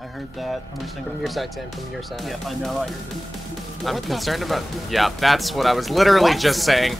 I heard that. How much From your side, Sam. From your side. Yeah, I know. I heard it. I'm concerned about. Yeah, that's what I was literally just saying.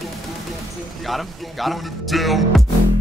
Got him. Got him.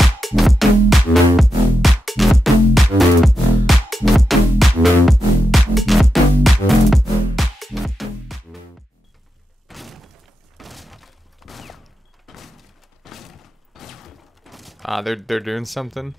Uh, they're they're doing something.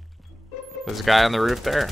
There's a guy on the roof there.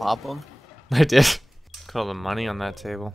Pop them. I did. Look at all the money on that table.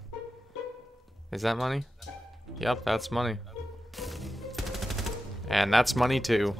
Is that money? Yep, that's money. And that's money too.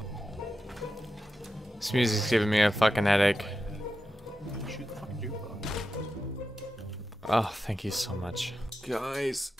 This music's giving me a fucking headache. Shoot the fucking jukebox. Oh, thank you so much. Guys,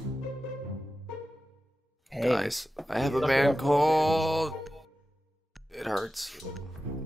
Hey, guys, I have a man cold. It hurts.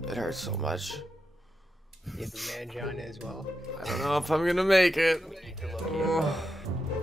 It hurts so much. You have a mangina as well. I don't know if I'm gonna make it. Oh.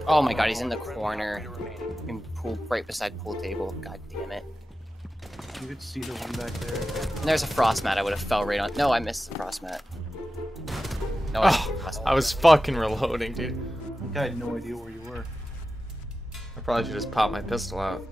oh my god, he's in the corner. In pool, right beside pool table. God damn it. You could see the one back there. And there's a frost mat. I would have fell right on. No, I missed the frost mat. No, I, Oh, missed I was fucking reloading, dude. I I had no idea where you were. I probably should just pop my pistol out.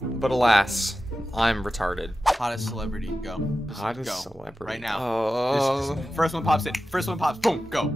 But alas, I'm retarded. Hottest celebrity. Go. Just Hottest go. celebrity. Right now. Oh. Just- just- first one pops in. First one pops. Boom. Go.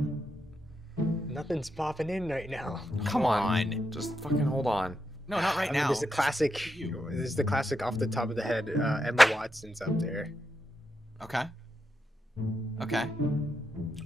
Nothing's popping in right now. Come on. Just fucking hold on. No, not right I mean, now. There's the classic. This is the classic off the top of the head. Uh, Emma Watson's up there. Okay. Okay.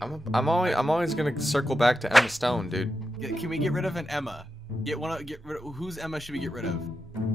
I'm I'm always I'm always gonna circle back to Emma Stone, dude. Can we get rid of an Emma? Get one. of- Get rid. Of, whose Emma should we get rid of?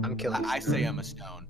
I'm killing. I, I say Emma Stone.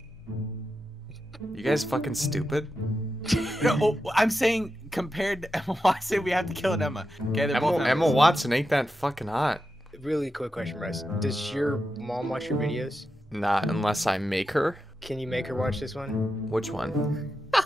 You guys fucking stupid. No, oh, I'm saying compared to Emma, Watson, we have to kill an Emma. Okay, they're both Emma, Emma Watson ain't that fucking hot. Really quick question, Bryce. Does your mom watch your videos? Not unless I make her. Can you make her watch this one? Which one?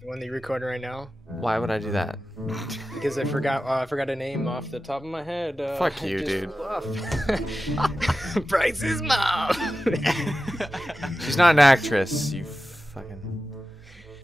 The one that you're recording right now? Why would I do that? Because I forgot. Uh, I forgot a name off the top of my head. Uh, Fuck you, dude. Bryce's mom. She's not an actress. You fucking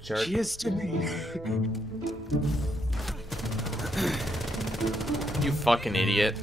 jerk. she is to me. Mm. You fucking idiot.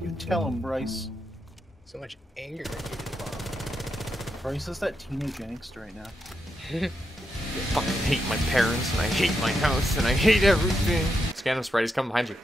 You tell him, Bryce. So much anger. Bryce is that teenage angst right now. I fucking hate my parents and I hate my house and I hate everything. Scan him, Sprite. He's coming behind you.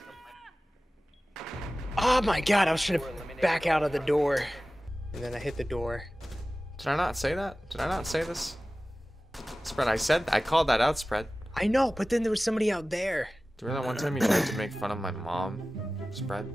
Oh my god! I was trying to back out of the door, and then I hit the door. Did I not say that? Did I not say this? Spread, I said, I called that out, Spread. I know, but then there was somebody out there. Do you remember that one time you tried to make fun of my mom? Spread?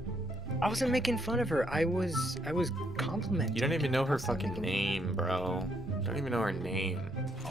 I wasn't making fun of her. I was, I was complimenting. You don't even know her fucking name, bro. You don't even know her name.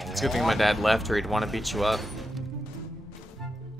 It's a good thing my oh. dad left or he'd want to beat you up.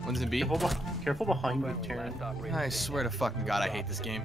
When's it be? Careful, beh- careful behind you, Tarin. I swear to fucking god, I hate this game.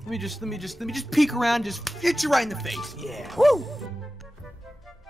Let me just, let me just, let me just peek around, just hit you right in the face. Yeah. Woo.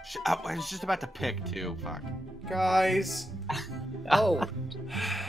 Sh- I I was just about to pick too. Fuck. Guys. Oh.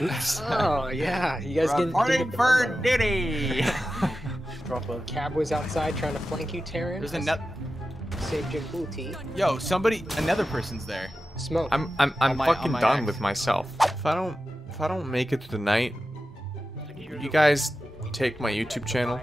oh yeah, you guys didn't. Reporting didn't for duty. Drop a. Cav was outside trying to flank you, Tarin. There's another. Saved your booty. Yo, somebody, another person's there. Smoke. I'm I'm I'm my- fucking done axe. with myself. If I don't if I don't make it through the night, you guys take my YouTube channel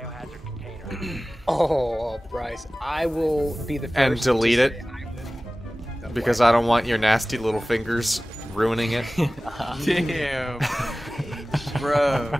Oh, Bryce, I will be the first And delete say it? I- because I don't want your nasty little fingers ruining it. Damn. Bro.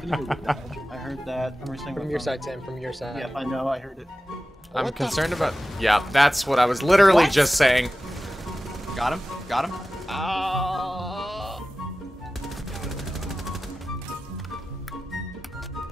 I heard that. How much From your side, Tim. From your side. Yeah, I know. I heard it. I'm What concerned about Yeah, that's what I was literally What? just saying. Got him. Got him. Ah.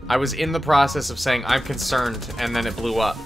I was in the process of saying I'm concerned and then it blew up.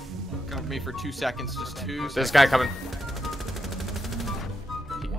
Covered me for two seconds. Just two. This seconds. guy coming.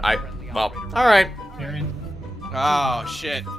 I well, all right. Tarin. Oh shit.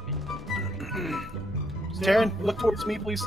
Tarin, look towards me, please.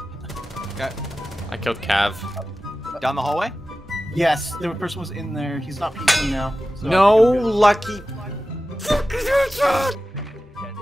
Got I killed Cav. down the hallway. Yes, the person was in there. He's not peeking now. So No lucky.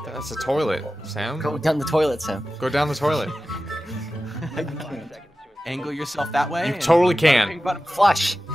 That's a toilet, Sam. Go down the toilet, Sam. Go down the toilet. You can't. Angle yourself that way. You totally can. bing, Flush.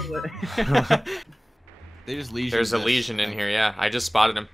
They just lesion. There's a lesion in here, yeah. I just spotted him.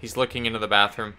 He's looking into the bathroom.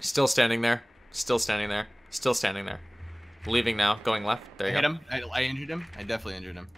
Still standing there. Still standing there. Still standing there. Leaving now. Going left. There I you hit go. him. I, I injured him. I definitely injured him.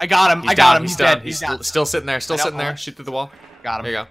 I got him. He's I down. got him. He's, He's, down. dead. He's He's down. st- still sitting there. Still sitting there. Shoot through the wall. Got him. There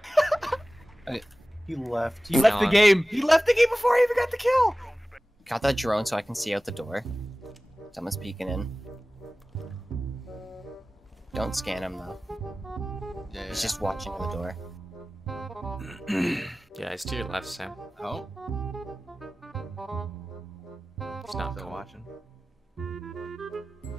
you go. He left. He left the game. He left the game before I even got the kill. Got that drone so I can see out the door. Someone's peeking in. Don't scan him though. Yeah, yeah. He's just watching the door. Yeah, he's to your left, Sam. Oh, He's not still watching.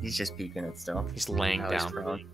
He's just peeking it still. He's laying Now down. prone.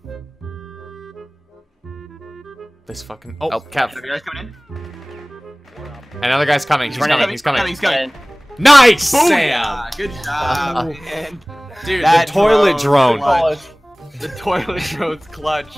This fucking. Oh, Oh. Kev. You guys coming in? Another guy's coming. He's, He's running. coming. He's coming. He's coming. Nice, Boom! Sam. Yeah, good job, man. Dude, That the toilet drone. clutch. The toilet drone's clutch.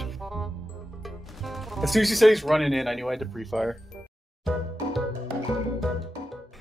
As soon as you said he's running in, I knew I had to pre-fire.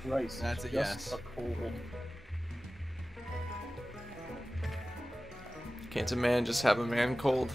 Rice. That's a just yes. a cold. Can't a man just have a man cold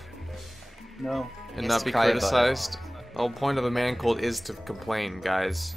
No. and Yes, not be cry about it. criticized? The whole point of a man cold is to complain, guys.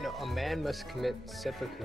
No, a man must commit seppuku.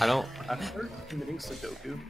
I don't. After committing Sudoku.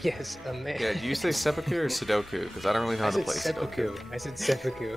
Yes, a man. Yeah, do you say seppuku or sudoku? Because I don't really know how to play seppuku. sudoku. I said seppuku.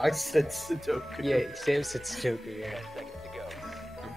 I said Sudoku. yeah, Sam said sudoku. Yeah.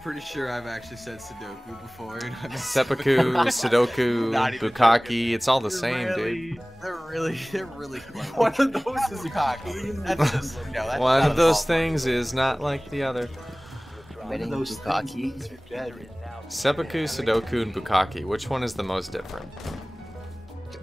I'm pretty sure I've actually said Sudoku before. Seppuku, sudoku, Not even bukkake, it's all the They're same, dude. They're really, they're really close. One of those is a Bukkake. That's just, no, that's One of those all. things is not like the other. One of those bukkake. things means you're dead. Seppuku, sudoku, and bukkake. Which one is the most different?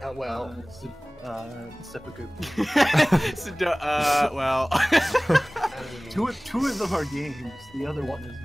Uh, well, Uh, seppuku. Sudo- uh, well. Two, of- two of them are games. The other one is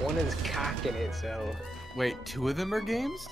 one is cock in it, so. Wait, two of them are games?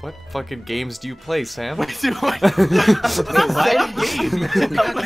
What fucking games do you play, Sam? Wait, do I- Cock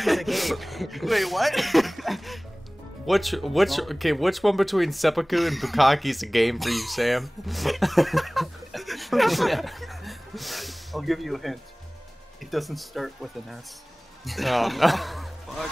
is a game. Wait, what? Which which okay? Which one between seppuku and bukkake is a game for you, Sam? I'll give you a hint. It doesn't start with an S. oh, no. Fuck.